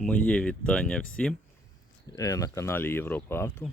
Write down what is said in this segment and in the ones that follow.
Моє вітання всім Е, на каналі Європа Авто.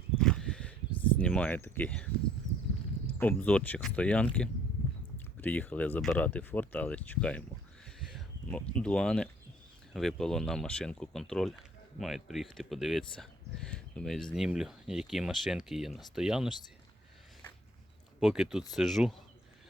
Знімаю такий обзорчик стоянки. Приїхали забирати форт, але чекаємо Ну, дуани. Випало на машинку контроль. Мають приїхати подивитися. Думаю, знімлю, які машинки є на стояночці. Поки тут сижу,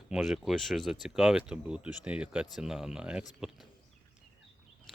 може когось щось зацікавить, то би уточнив, яка ціна на експорт,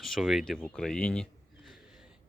що вийде в Україні.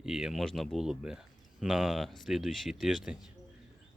І можна було би на слідуючий тиждень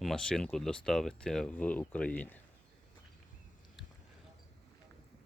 машинку доставити в Україну.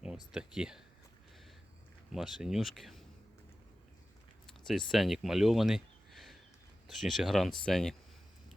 Ось такі машинюшки. Цей сценік мальований, точніше гранд сценік.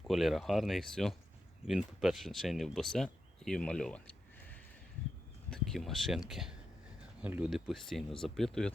Колір гарний, все. Він, по-перше, ще не в босе і мальований. Такі машинки. Люди постійно запитують.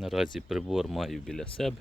Наразі прибор маю біля себе.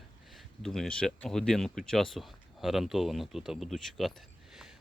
Думаю, ще годинку часу гарантовано тут буду чекати,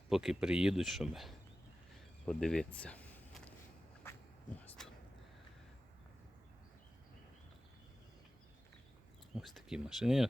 поки приїдуть, щоб подивитися. Ось. Ось такі машини.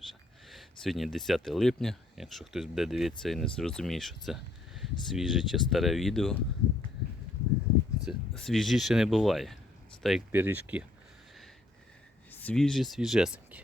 Сьогодні 10 липня. Якщо хтось буде дивитися і не зрозуміє, що це свіже чи старе відео, це свіжіше не буває. Це так як пиріжки свіжі, свіжесенькі.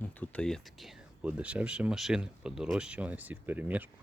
Ну, Тут є такі подешевші машини, подорожчі, вони всі в перемішку.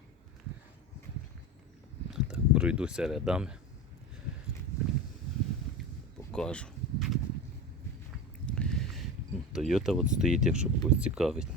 Так, пройдуся рядами. Покажу. Ну, Toyota от стоїть, якщо когось цікавить.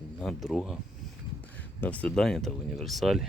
Одна, друга. На седані та в універсалі.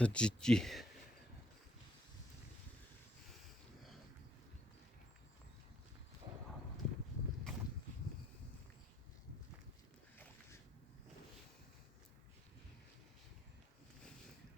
Mazda GT.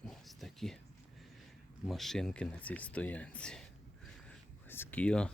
Ось такі машинки на цій стоянці. Ось Kia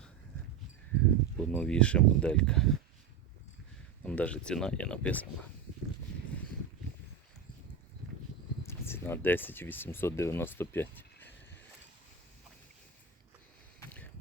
поновіша моделька. Там навіть ціна є написана. Ціна 10 895.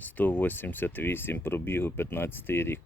188 пробігу 15 рік.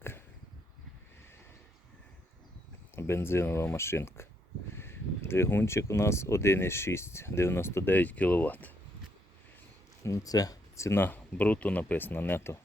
Бензинова машинка. Двигунчик у нас 1,6, 99 кВт. Ну, це ціна бруто написана, нето.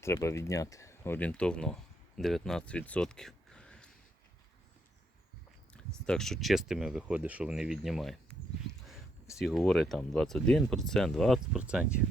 Треба відняти орієнтовно 19%. Так що чистими виходить, що вони віднімають. Всі говорять там 21%, 20%,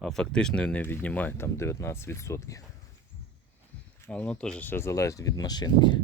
а фактично вони віднімають там 19%. Але воно теж ще залежить від машинки.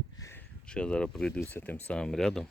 Ще я зараз пройдуся тим самим рядом.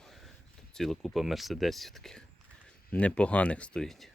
Тут ціла купа мерседесів таких непоганих стоїть.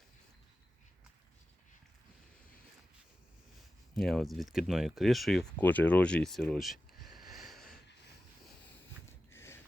Я от з відкидною кришею в кожі рожі і сірожі.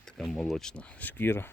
Така молочна шкіра.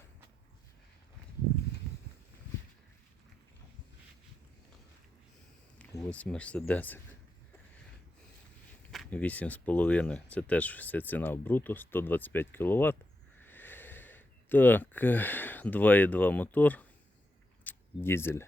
Ось мерседесик. 8,5. Це теж вся ціна в бруто, 125 кВт. Так, е, 2,2 мотор. Дізель.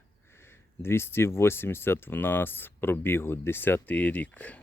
280 в нас пробігу, 10 рік.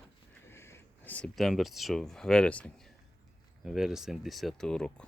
Септембр, що вересень. Вересень 10 року.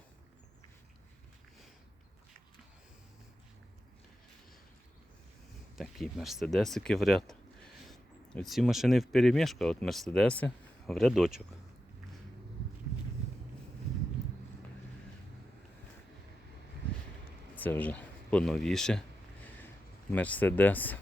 Такі мерседесики в ряд. Оці машини в перемішку, от мерседеси в рядочок. Це вже поновіше. Мерседес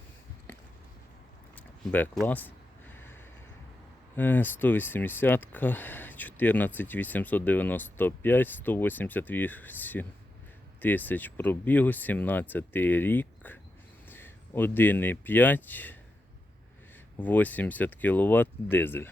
Б-клас. Е, 180, 14895, 188 тисяч пробігу, 17 рік, 1,5, 80 кВт дизель.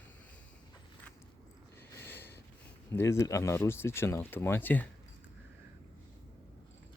Дизель, а на ручці чи на автоматі?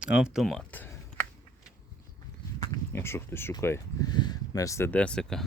Автомат. Якщо хтось шукає мерседесика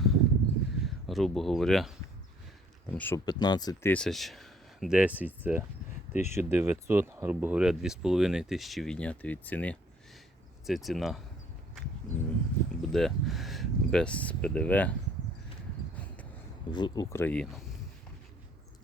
грубо говоря, там що 15 тисяч 10 це 1900, грубо говоря, 2,5 тисячі відняти від ціни. Це ціна буде без ПДВ в Україну.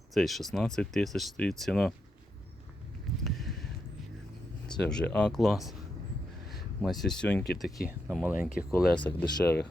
Цей 16 тисяч стоїть ціна. Це вже А-клас. Масюсьоньки такі на маленьких колесах дешевих.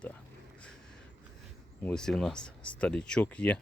Так. Ось в нас старічок є.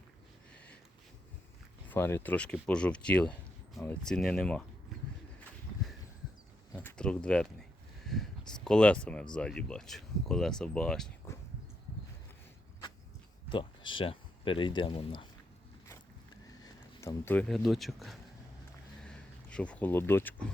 Фари трошки пожовтіли, але ціни нема. Так, Трьохдверний. З колесами взаді бачу. Колеса в багажнику. Так, ще перейдемо на там той рядочок, що в холодочку.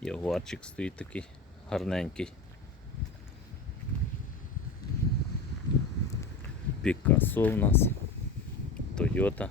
Ягуарчик стоїть такий гарненький. Пікасо в нас. Тойота.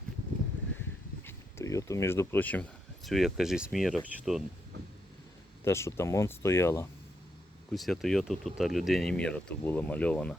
Тойоту, між прочим, цю я кажись мірав, чи то те, що там он стояла. Якусь я Тойоту тут а людині міра то була мальована.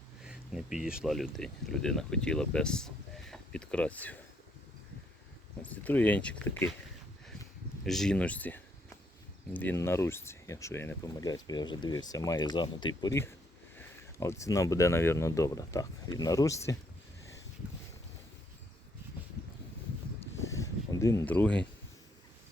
Не підійшла людині. Людина хотіла без підкрасів. Ось троєнчик такий жіночці. Він на ручці, якщо я не помиляюсь, бо я вже дивився, має загнутий поріг. Але ціна буде, мабуть, добра. Так, він на ручці. Один, другий.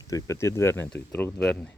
Той п'ятидверний, той трьохдверний.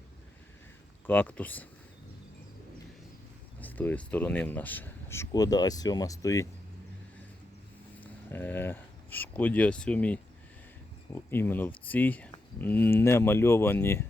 Кактус. З тої сторони в нас шкода А7 стоїть. Е, в шкоді А7 в- іменно в цій не мальовані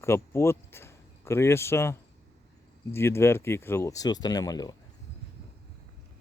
капот, криша, дві дверки і крило. Все остальне мальоване.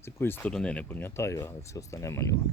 З якої сторони не пам'ятаю, але все остальне мальоване.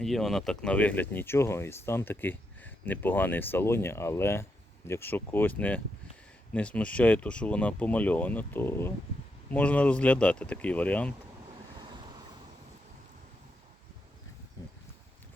Є вона так на вигляд нічого, і стан такий непоганий в салоні, але якщо когось не, не смущає, то що вона помальована, то можна розглядати такий варіант.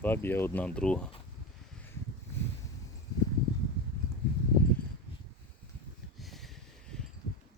Фабія одна друга.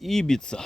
Ібіца.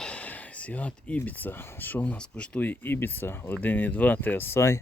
Сіат Ібіца. Що в нас коштує Ібіца? 1,2 TSI.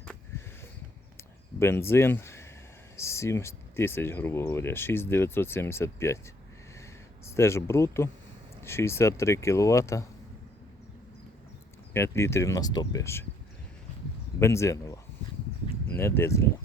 Бензин 7 тисяч, грубо говоря, 6975. Стеж бруто, 63 кВт, 5 літрів на 100 пише. Бензинова, не дизельна.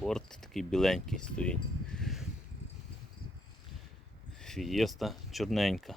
Форд такий біленький стоїть. Фієста чорненька.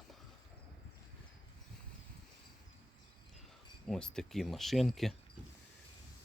Ось такі машинки.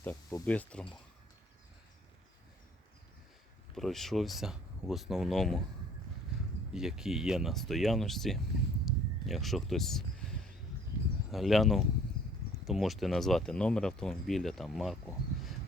Так, по-бистрому. Пройшовся в основному, які є на стояночці. Якщо хтось глянув, то можете назвати номер автомобіля, там марку,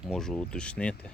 можу уточнити,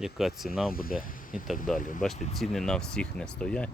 яка ціна буде і так далі. Бачите, ціни на всіх не стоять.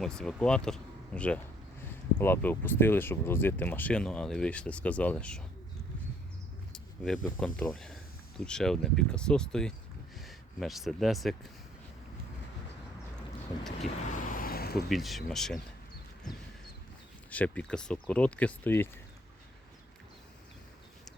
Ось евакуатор, вже лапи опустили, щоб грузити машину, але вийшли, сказали, що вибив контроль. Тут ще одне Пікасо стоїть, Мерседесик. Ось такі побільші машини. Ще Пікасо коротке стоїть.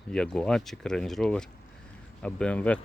Ягуарчик, Range Rover, а BMW,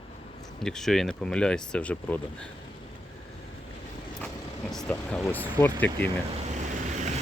якщо я не помиляюсь, це вже продане. Ось так. А ось Ford, який ми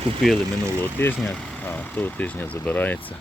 купили минулого тижня, а того тижня забирається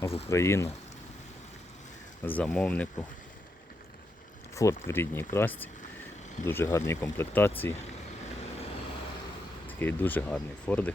в Україну замовнику. Форд в рідній красці, дуже гарні комплектації. Такий дуже гарний фордик.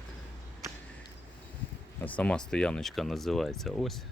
Сама стояночка називається ось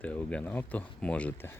Теоген Авто. Можете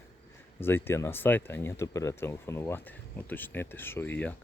зайти на сайт, а ні, то перетелефонувати, уточнити, що і як.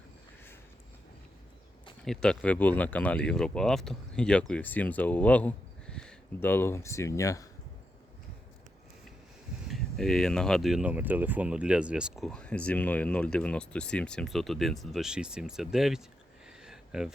І так, ви були на каналі Європа Авто. Дякую всім за увагу. Вдалого всім дня. І нагадую номер телефону для зв'язку зі мною 097 711 26 79. Е,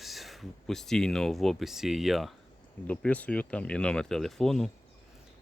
Постійно в описі я дописую там і номер телефону,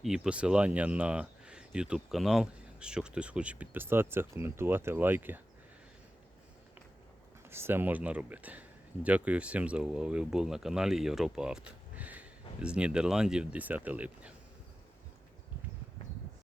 і посилання на YouTube канал. Якщо хтось хоче підписатися, коментувати, лайки. Все можна робити. Дякую всім за увагу. Ви були на каналі Європа Авто. З Нідерландів 10 липня.